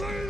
Please!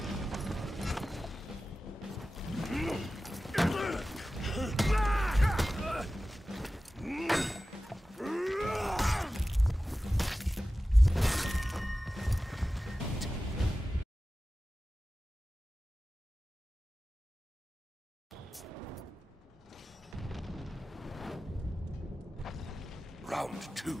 Round two.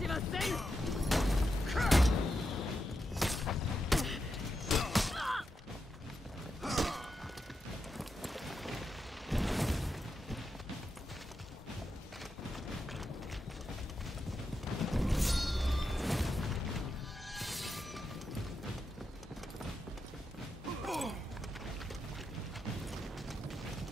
しません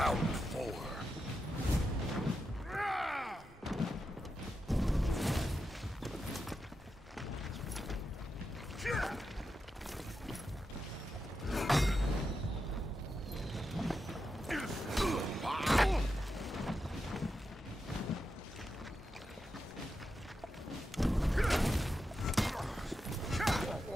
Round four.